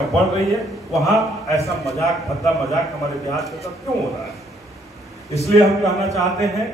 बढ़ रही है, वहाँ ऐसा मज़ाक, भद्दा मज़ाक हमारे बिहार के साथ क्यों हो रहा है? इसलिए हम कहना चाहते हैं,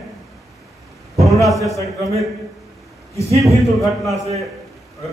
कोरोना से संक्रमित किसी भी दुर्घटना से,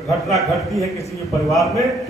घटना घटती है किसी भी परिवार में,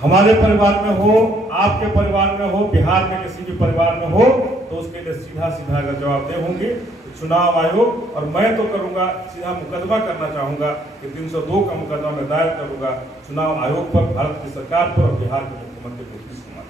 हमारे परिवार में हो, आपके परिवार में हो, बिहार में किसी भी परिवार में हो तो उसके लिए सीधा सीधा अगर जवाबदेह होंगे तो चुनाव आयोग, और मैं तो करूँगा, सीधा मुकदमा करना चाहूँगा कि 302 का मुकदमा मैं दायर करूँगा चुनाव आयोग पर, भारत की सरकार पर और बिहार के मुख्यमंत्री नीतीश कुमार।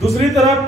दूसरी तरफ़,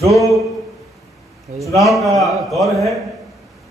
जो चुनाव का दौर है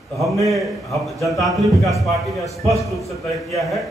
तो हमने, हम जनतांत्रिक विकास पार्टी ने स्पष्ट रूप से तय किया है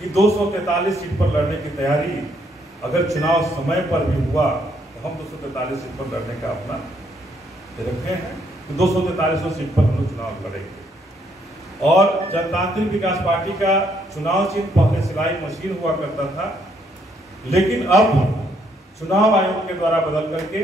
कि 243 सीट पर लड़ने की तैयारी, अगर चुनाव समय पर भी हुआ हम 243 सीट पर लड़ने का अपना रखे हैं कि 243 सीट पर हम लोग चुनाव लड़ेंगे। और जनतांत्रिक विकास पार्टी का चुनाव चिन्ह पहले सिलाई मशीन हुआ करता था, लेकिन अब चुनाव आयोग के द्वारा बदल करके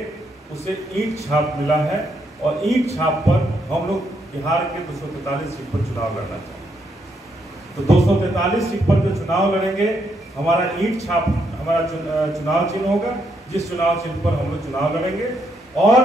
उसे ईट छाप मिला है और ईंट छाप पर हम लोग बिहार के 243 सीट पर चुनाव लड़ना चाहते हैं। तो 243 सीट पर जो चुनाव लड़ेंगे, हमारा ईट छाप, हमारा चुनाव चिन्ह होगा जिस चुनाव चिन्ह पर हम लोग चुनाव लड़ेंगे और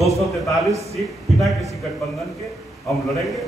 243 सीट बिना किसी गठबंधन के हम लड़ेंगे।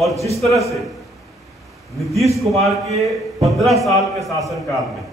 और जिस तरह से नीतीश कुमार के 15 साल के शासनकाल में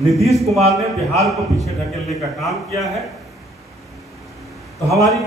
नीतीश कुमार ने बिहार को पीछे ढकेलने का काम किया है तो हमारी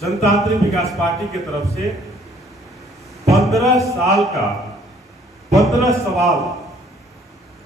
जनतांत्रिक विकास पार्टी की तरफ़ से 15 साल का 15 सवाल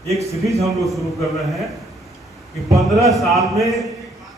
एक सीरीज़ हम लोग शुरू कर रहे हैं कि 15 साल में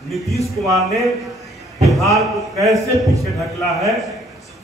नीतीश कुमार ने बिहार को कैसे पीछे ढकला है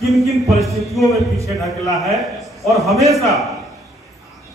किन किन परिस्थितियों में पीछे ढकला है और हमेशा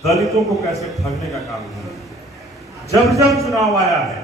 दलितों को कैसे ठगने का काम किया जब जब चुनाव आया है,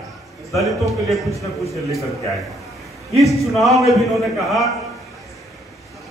दलितों के लिए कुछ न कुछ लेकर के आए। इस चुनाव में भी इन्होंने कहा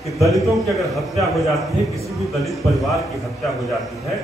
कि दलितों की अगर हत्या हो जाती है, किसी भी दलित परिवार की हत्या हो जाती है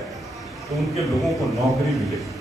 तो उनके लोगों को नौकरी मिलेगी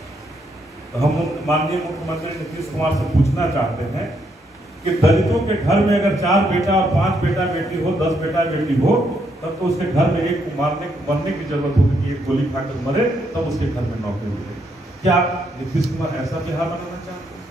तो हम माननीय मुख्यमंत्री नीतीश कुमार से पूछना चाहते हैं कि दलितों के घर में अगर चार बेटा और पाँच बेटा बेटी हो, दस बेटा बेटी हो, तब तो उसके घर में एक मारने मरने की ज़रूरत होगी कि एक गोली खाकर मरे, तब उसके घर में नौकरी मिलेगी क्या नीतीश कुमार ऐसा बिहार बनाना चाहते हैं?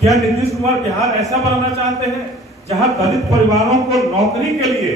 क्या नीतीश कुमार बिहार ऐसा बनाना चाहते हैं जहाँ दलित परिवारों को नौकरी के लिए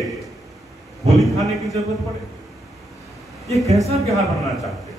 गोली खाने की ज़रूरत पड़े? ये कैसा बिहार बनना चाहते हैं?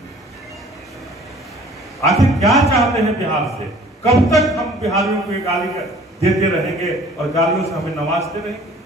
आखिर क्या चाहते हैं बिहार से? कब तक हम बिहारियों को ये गाली कर- देते रहेंगे और गालियों से हमें नवाजते रहेंगे?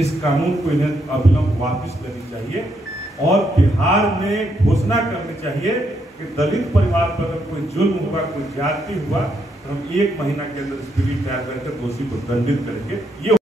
इस कानून को इन्हें अविलंब वापस लेनी चाहिए और बिहार में घोषणा करनी चाहिए कि दलित परिवार पर अगर कोई जुल्म हुआ, कोई ज्यादती हुआ तो हम एक महीना के अंदर स्पिरिट तैयार करके दोषी को दंडित करेंगे। ये